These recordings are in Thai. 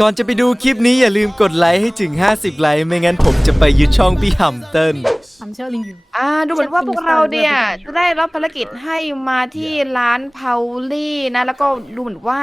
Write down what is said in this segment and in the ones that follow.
ก่อนจะไปดูคลิปนี้อย่าลืมกดไลค์ให้ถึง 50 ไลค์ไม่งั้นผมจะไปยึดช่องพี่หำเติ้ลทำเชื่อลิงอยู่อ่าดูเหมือนว่าพวกเราเนี่ยจะได้รับภารกิจให้มาที่ร้านเพาลี่นะ แล้วก็ดูเหมือนว่า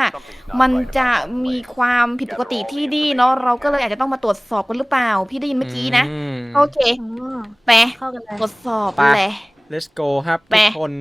มันจะมีความผิดปกติที่ดีเนาะเราก็เลยอาจจะต้องมาตรวจสอบกันหรือเปล่า พี่ได้ยินเมื่อกี้นะอืมโอเคอ๋อไปเข้ากันเลย ตรวจสอบไป เลย let's go ครับแปะทุกคน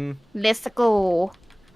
let's go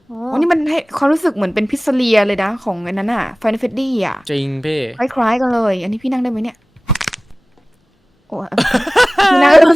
โอ้โอ้นี่มันให้ความรู้สึกเหมือนเป็นพิซซเลียเลยนะ ของอันนั้นอะไฟน a ฟดดี้อะจริงพี่ คล้ายๆกันเลย อันนี้พี่นั่งได้ไหมเนี่ย โอ้พี่นั่งได้ไหม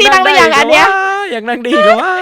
พี่นั่งได้อย่างอันเนี้ยอยากนั่งดีกว่า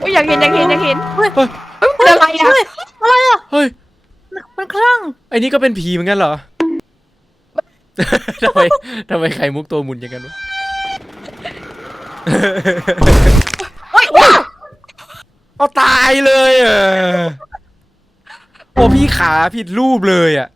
โอ้ยอยากเห็นอยากเห็นอยากเห็นเฮ้ย เฮ้ยมันอะไรอะเฮ้ยอะไรอะเฮ้ยมันคลั่งไอ้นี่ก็เป็นผีเหมือนกันเหรอ ทำไมทำไมไข่มุกตัวหมุนอย่างนั้นวะ เฮ้ยว้าว เอาตายเลยอะโอ้พี่ขาผิดรูปเลยอะ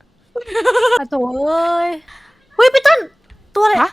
อะตัวเอ้ยเฮ้ยพี่ต้นตัวอะไรฮะ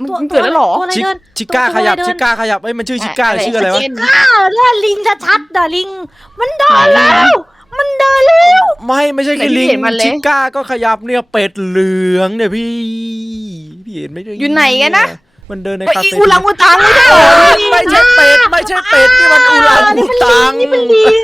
มันตัวมันเกิดแล้วเหรอ ตัวอะไรชิเดินชิก้าตัวขยับตัวอะไรเดินชิก้าขยับเอ้ยมันชื่อชิก้าหรือชื่ออะไรวะเจนอ้าวเนี่ยลิงชัดๆด่าลิง มันเดินแล้ว มันเดินแล้ว ไม่ไม่ใช่แค่ไหนพี่ลิงเห็นมันเลยชิก้าก็ขยับเนี่ยเป็ดเหลืองเนี่ยพี่พี่เห็นไหมเอยู่ไหนกันนะ มันเดินในเฮ้ยคาอีเฟ่อูรังอูตังไม่ใช่เหรอไม่ใช่เป็ดไม่ใช่เป็ดนี่มันอูรังอูตังนี่เป็นลิง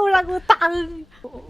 อุลังอุตัง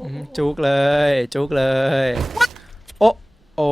อืมจุกเลยจุกเลยโอ้โอ้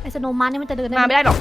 ไอสโนว์มันนี่มันจะเดินได้มาไหมไม่ได้หรอก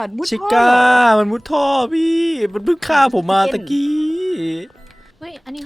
อ้อะยไรอะมุดชิท่อก้าเหรอมันมุดท่อพี่ มันเพิ่งฆ่าผมมาตะกี้ เฮ้ย อันนี้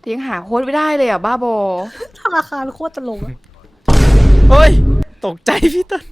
แต่ยังหาโค้ดไม่ได้เลยอะบ้าบอ ธนาคารโคตรตลกอะเฮ้ย ตกใจพี่ต้น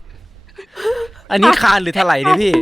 อันนี้คานหรือถลายเนี่ยพี่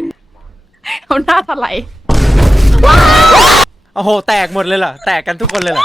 เอาหน้าถลายโอ้โห แตกหมดเลยเหรอ แตกกันทุกคนเลยเหรอ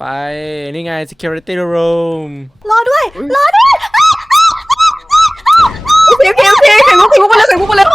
ไป นี่ไง security room รอด้วย รอด้วยโอเคโอเคโอเคไข่มุกไข่มุกมาเลยไข่มุกมาเลย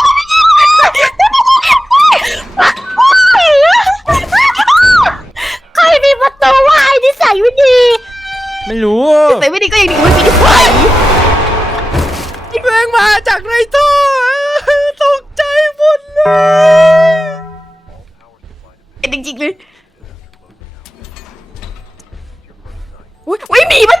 อุ้ยอุ้ยหมีมัน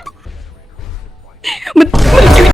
มันมันอยู่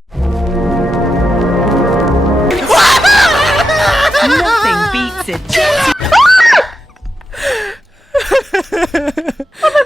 Nothing beats it.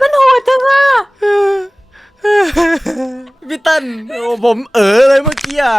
มันโหดจังอะพี่เติ้ลโอ้ผมเออเลยเมื่อกี้อะ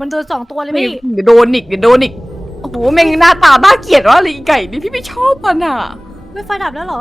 มันโดนสองตัวเลยไม่พี่เดี๋ยวโดนอีกเดี๋ยวโดนอีกโอ้โหแม่งหน้าตาน่าเกลียดวะเลยอีไก่นี่พี่ไม่ชอบมันอะไม่ไฟดับแล้วเหรอ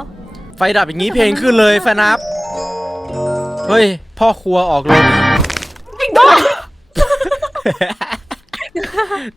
ไฟดับอย่างนี้เพลงขึ้นเลยแฟนับ เฮ้ย พ่อครัวออกเลยไม่โดน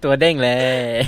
ตัวเด้งเลย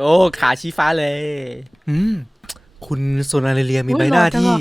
โอ้ขาชี้ฟ้าเลยอืมคุณโซนาเรียมีใบหน้าที่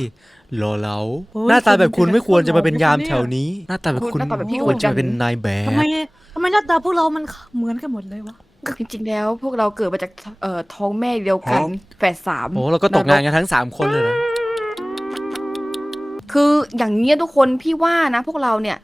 หล่อเหลาโอ้ยหน้าตาแบบคุณคนเป็นไม่ควรจะมาเป็นยามคนเป็นแถวนี้ หน้าตาแบบคุณหน้าตาแบบพี่ไม่ควรจะเหมือนกันมาเป็นนายแบทำไมบทำไมหน้าตาพวกเรามันเหมือนกันหมดเลยวะจริงๆแล้ว พวกเราเกิดมาจากเอ่อท้องแม่เดียวกันแฝดสามโอ้เราก็ตกงานกันทั้งสามคนเลยนะ คืออย่างเนี้ยทุกคนพี่ว่านะพวกเราเนี่ย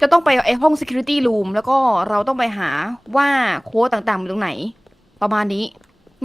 จะต้องไปไอห้อง security room แล้วก็เราต้องไปหาว่าโค้ดต่างๆอยู่ตรงไหน ประมาณนี้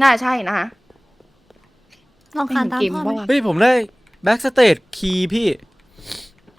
น่าใช่นะคะ ลองคานตามเกมพ่อไหมว่าเฮ้ยผมได้แบ็กสเตจคีย์พี่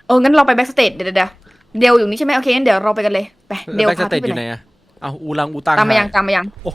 เอองั้นเราไปแบ็กสเตจเดี๋ยวเดี๋ยวเดี๋ยวอยู่นี่ใช่ไหมโอเคงั้นเดี๋ยวเราไปกันเลยไปเดี๋ยวแบ็กสพาเตจพี่อไปยู่ไหไหนนอะเอาอูรังอูตังตามมายังหตามมายังโอ้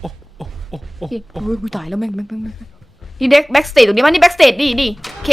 โอ้โอ้โอ้โอ้พี่โอ้ยกูตายแล้วแม่งแม่งแม่งแม่งนี่เด็กแบ็กสเตจตรงนี้มานี่แบ็กสเตจดิดิโอเค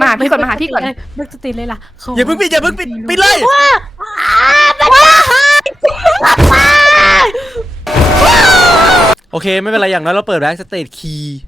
มาหาพี่ก่อนมาหาพี่ก่อนเบิกสติเลยล่ะอย่าเพิ่งปิดอย่าเพิ่งปิดปิดเลยโอเคไม่เป็นไรอย่างน้อยเราเปิดแบ็กสเตจคีย์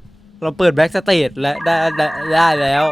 เราเปิดแบ็กสเตจและได้ได้ได้แล้ว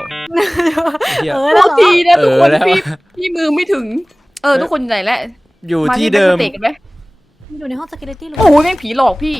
เหี้ยเออโทแล้วทีนะทุกคนพี่พี่มือไม่ถึง เออ ทุกคนอยู่ไหนแล้วอยู่ที่เดิมอยู่ในห้อง security เลยโอ้โหแม่งผีหลอกพี่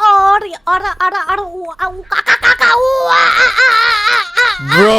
อ๋อริออระอระอระอูเอากากากากาอูอะ bro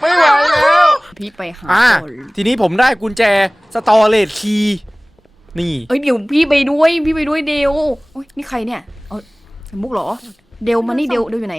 ไม่ไหวแล้ว พี่ไปหาอะก่อนทีนี้ผมได้กุญแจสตอเรจคีย์นี่เอ้ยเดี๋ยวพี่ไปด้วยพี่ไปด้วยเดวโอ้ยนี่ใครเนี่ยเออสมุกเหรอ เดวมานี่เดวเดวอยู่ไหน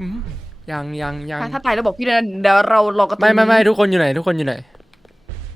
อืมยังยังยังถ้าถ้าตายแล้วบอกพี่ด้วยนะเดี๋ยวเรารอกระตุ้นไม่ไม่ไม่ทุกคนอยู่ไหน ทุกคนอยู่ไหน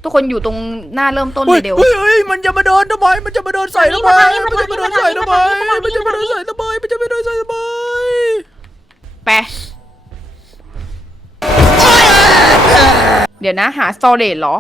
ทุกคนอยู่ตรงหน้าเริ่มต้นเฮ้เลยยเดี๋ยว เฮ้ยเฮ้ยมันจะมาโดนทำไมมันจะมาโดนใส่ทำไมมาทางนี้มันจะมาโดนใส่ทำไมมันจะมาโดนใส่ทำไมมันจะมาโดนใส่ทำไมแปะเดี๋ยวนะหาสตอเรจเหรอ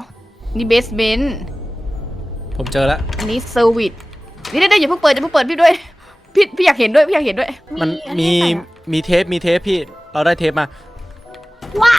นี่เบสเมนต์ผมเจอแล้วอันนี้เซอร์วิสนี่ได้อย่าเพิ่งเปิดอย่าเพิ่งเปิดพี่ด้วย พี่พี่อยากเห็นด้วยพี่อยากเห็นด้วย มันอัมีใส่อะมีเทปมีเทปพี่ เราได้เทปมาว้า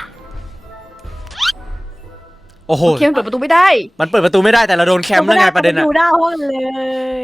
โอ้โหเคมนเปิดประตูไม่ได้มันเปิดประตูไม่ได้แต่เราโดนแคมป์แล้วไงประเด็นอะดูหน้าห้องเลย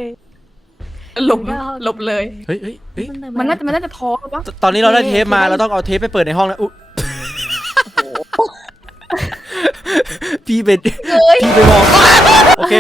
หลบหลบเลย เฮ้ยเฮ้ยเฮ้ยมันน่าจะมันน่าจะท้อปะตอนนี้เราได้เทปมาโอเคเราต้องเอาเทปไปเปิดในห้องแล้วอุ๊ยพี่เป็นเอ้ยพี่ไปมองโอเค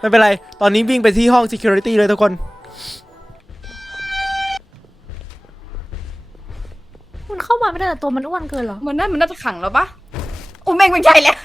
ไม่เป็นไร ตอนนี้วิ่งไปที่ห้อง security เลยทุกคน มันเข้ามาไม่ได้แต่ตัวมันอ้วนเกินเหรอ มันน่ามันน่าจะขังแล้วปะ โอ้แม่งไม่ใช่แล้ว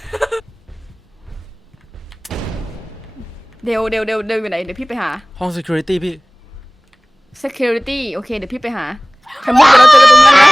เดี๋ยวเดี๋ยวเดี๋ยวเดี๋ยวอยู่ไหนเดี๋ยวพี่ไปหา ห้อง security พี่ security โอเคเดี๋ยวพี่ไปหาไข่มุกเดี๋ยวเราเจอกันตรงนั้นนะ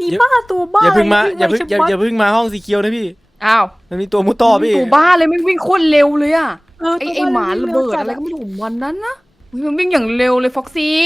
อีบ้าตัวบ้าอย่าเพึ่งมาวิ่อย่าเพึ่งไวอย่าชะมัดอย่าเพึ่งมาห้องสีเขียวนะพี่ อ้าวมันมีตัวมุดต่อพี่ตูบ้าเลยไม่งวิ่งโคตรเร็วเลยอะเออไอตัวไอหมาระเบิดอะไรก็ไม่รู้ของมันนั้นนะอุ๊ยมันวิ่งอย่างเร็วเลยฟ็อกซี่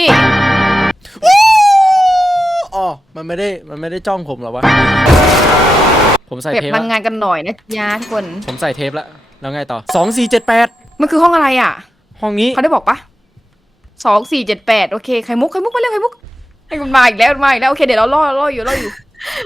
อ๋อมันไม่ได้มันไม่ได้จ้องผมหรอวะ ผมใส่เก็บเทปพลังแล้วงานกันหน่อยนะจ๊ะทุกคน ผมใส่เทปแล้วแล้วไงต่อสองสี่เจ็ดแปดมันคือห้องอะไรอะ ห้องนี้เขาได้บอกปะสองสี่เจ็ดแปดโอเคไข่มุกไข่มุกมาเร็วไข่มุกไอ้มันมาอีกแล้วมันมาอีกแล้วโอเคเดี๋ยวเราล่อล่ออยู่ล่ออยู่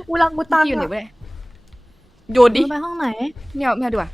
อุลังอุตังพี่อยู่ไหนอะวะเนี่ยโยนดิไปห้องไหน ไม่เอาไม่เอาดีกว่า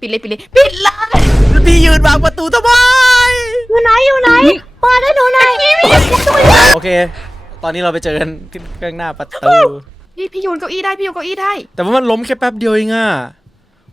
ปิดเลยปิดเลยปิดเลยพี่ยืนบังประตูทำไม อยู่ไหนอยู่ไหนเปิดให้หนูหน่อยโอเค ตอนนี้เราไปเจอกันข้างหน้าประตู พี่พี่โยนเก้าอี้ได้พี่โยนเก้าอี้ได้แต่ว่ามันล้มแค่แป๊บเดียวเองอะ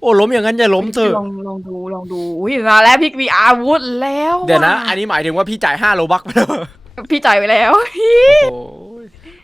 โอ้ล้มอย่างนั้นอย่าล้มเถอะ ลองลองดูลองดูอุ้ยมาแล้วพี่มีอาวุธแล้วเดี๋ยวนะว่อันนี้หมายถึงว่าพี่จ่าย5โลบักไปแล้วพี่จ่ายไปแล้วโอ้โห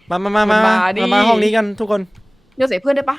มามามามามาดิมามาห้องนี้กันทุกคนโยนใส่เพื่อนได้ปะ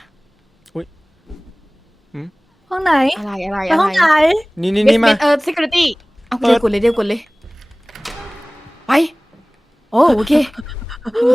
ห้องไหนอะไรอะไรไปอะไรห้องไหนนี่นี่เบนี่สมาเมนเออ security เอาเปิเร็ดวกดเลยเร็วกดเลยไปโอ้โอเคโอ้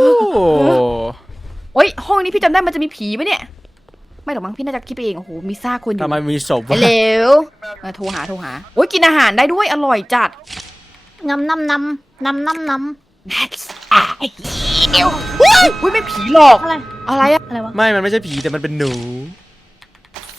โอ้ยห้องนี้พี่จำได้มันจะมีผีปะเนี่ย ไม่หรอกมั้งพี่น่าจะคิดไปเองโอ้โหมีซากคนอยู่ทำไมมีศพวะเร็วเออโทรหาโทรหาโอ้ยกินอาหารได้ด้วยอร่อยจัดนำนำนำนำนำน That's อุ้ยไม่ผีหลอกำอะไร อะไรอะอะไรวะ ไม่ มันไม่ใช่ผีแต่มันเป็นหนู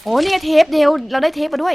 โอ้นี่ไงเทปเดียวเราได้เทปมาด้วย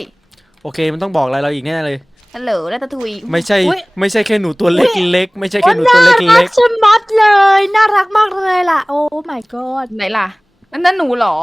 โอเค มันต้องบอกอะไรเราอีกแน่เลย ฮัลโหลได้ตะทุย ไม่ใช่ไม่ใช่แค่หนูตัวเล็กๆไม่ใช่แค่หนูโอ้ตัวน่าเล็รักกชะมัดเลย น่ารักมากเลยล่ะ โอ้ my god ไหนล่ะ นั่นนั่นหนูเหรอ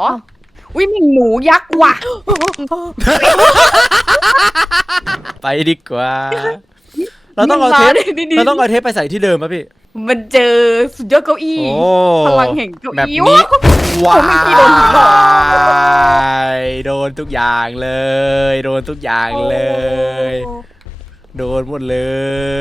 อุ้ยมีหนูยักษ์ว่ะ ๆไปดีกว่า เราต้องเอาเทปนี่ๆๆเราต้องเอาเทปไปใส่ที่เดิมป่ะพี่มันเจอสุดยอดเก้าอี้ โอ้พลังแห่งเก้าแบบอี้นี้ว้าผมไม่คิดโดนผีหลอกยโดนทุกอย่างเลย โดนทุกอย่างเลย โดนหมดเล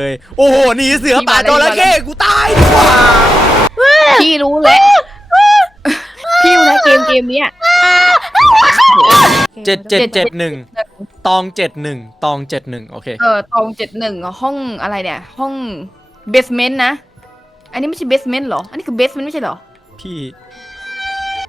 ย โอ้โหหนีเสือป่าจระเข้กูตายดีกว่า พี่รู้แล้ว พี่รู้แล้วเกมเกมเนี้ยเจ็ดเจ็ดเจ็ดหนึ่งตองเจ็ดหนึ่งตองเจ็ดหนึ่งโอเค เออตองเจ็ดหนึ่งห้องอะไรเนี่ย ห้องเบสเมนต์นะ อันนี้ไม่ใช่เบสเมนต์เหรอ อันนี้คือเบสเมนต์ไม่ใช่เหรอ พี่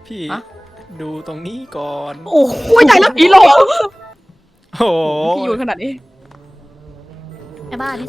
พี่ฮะดูตรงนี้ก่อน โอ้โหอุ้ยตายแล้วผีหลอกโอ้โหพี่อยู่ขนาดนี้ ไอ้บ้านี่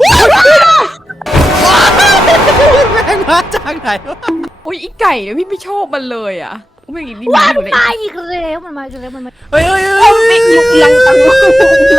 แม่งมาจากไหนวะอุ้ยอีไก่เนี่ยพี่ไม่ชอบมันเลยอะอุ้ยมันนี่ว้ามันนอยู่ในมาอีกแล้วมันมาอีกแล้วมันมาเฮ้ยเฮ้ยเฮ้ยโอ้เฮ้ยยลังตัง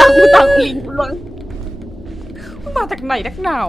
ลังตังลิงลังมันมาจากไหนนักหนาว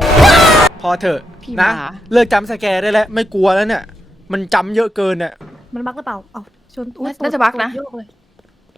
พอเถอะพี่นะ มา เลิกจำสแกร์ได้แล้ว ไม่กลัวแล้วเนี่ย มันจำเยอะเกินเนี่ยมันบักหรือเปล่าเอ้าชวนอุ๊ยน่าจะบักนะ โยกเลย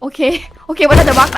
โอเค โอเคว่าน่าจะบัก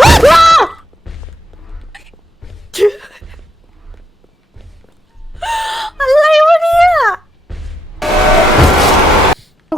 อะไรวะเนี่ย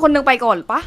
คนหนึ่งไปก่อนปะ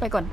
ไปก่อน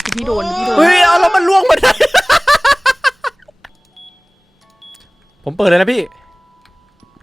เดี๋ยวพี่โดนเดี๋ยวพี่โดนเฮ้ยเอาแล้วมันล่วงมาได้ ผมเปิดเลยนะพี่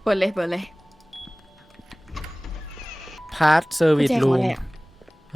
เปิดเลยเปิดเลยพาร์ทเซอร์วิสกุญแจรูของมอะไรอะ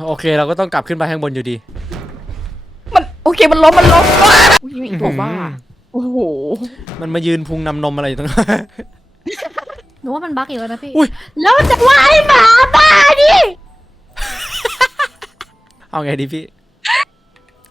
โอเค เราก็ต้องกลับขึ้นไปข้างบนอยู่ดี มันโอเคมันล้มมันล้มอุ้ยมีอีกตัวบ้าอื้อหือ โอ้โหมันมายืนพุงนำนมอะไรอยู่ตรงนั้น หนูว่ามันบั๊กอีกแล้วนะพี่อุ๊ย แล้วจะว่าไอ้หมาบ้าดิเอาไงดีพี่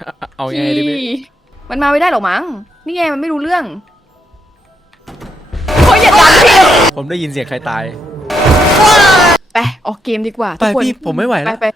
เอาเอาไงดีพี่มันมาไม่ได้หรอกมั้ง นี่ไงมันไม่รู้เรื่องโอ้ยอย่าดันพี่ผมได้ยินเสียงใครตาย ไปออกเกมดีกว่าไปทุกคนพี่ผมไม่ไหวไปแล้ว ไป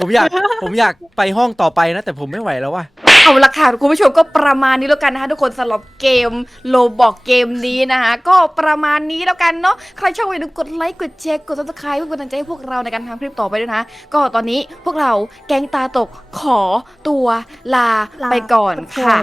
ผมอยากผมอยากไปห้องต่อไปนะ แต่ผมไม่ไหวแล้วว่ะ เอาละค่ะคุณผู้ชมก็ประมาณนี้แล้วกันนะคะทุกคนสำหรับเกมโลบอกเกมนี้นะคะก็ประมาณนี้แล้วกันเนาะใครชอบอย่าลืมกดไลค์กดแชร์กดซับสไครป์เพื่อเป็นกำลังใจให้พวกเราในการทำคลิปต่อไปด้วยนะ ก็ตอนนี้พวกเราแก๊งตาตกขอตัวลาลา ไปก่อนค่ะ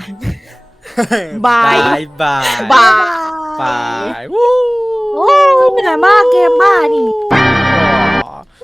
บายบายบายบาย บายวู้โอ้ยเหนื่อยมากเกมบ้าดิ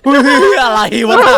เฮ้ยอะไรวะน่ะ